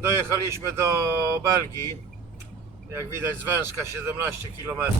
Dojechaliśmy do Belgii. Jak widać z Wężka 17 km.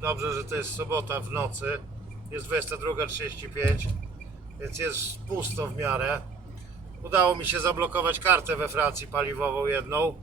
Dobrze, że to jest sobota w nocy. Jest 22.35, więc jest pusto w miarę. Udało mi się zablokować kartę we Francji paliwową jedną.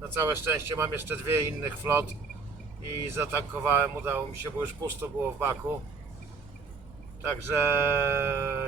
Na całe szczęście mam jeszcze dwie innych flot i zatankowałem. Udało mi się, bo już pusto było w baku. Także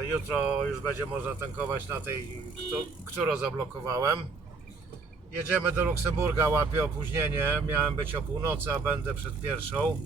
jutro już będzie można tankować na tej, któ- którą zablokowałem. Jedziemy do Luksemburga, łapię opóźnienie. Miałem być o północy, a będę przed pierwszą,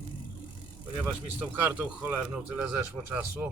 ponieważ mi z tą kartą cholerną tyle zeszło czasu.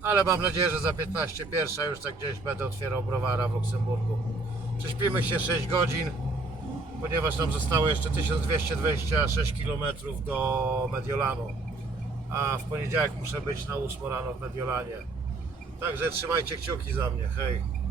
Ale mam nadzieję, że za 15 pierwsza już tak gdzieś będę otwierał browara w Luksemburgu. Prześpimy się 6 godzin, ponieważ nam zostało jeszcze 1226 km do Mediolanu. A w poniedziałek muszę być na 8 rano w Mediolanie. Także trzymajcie kciuki za mnie. Hej.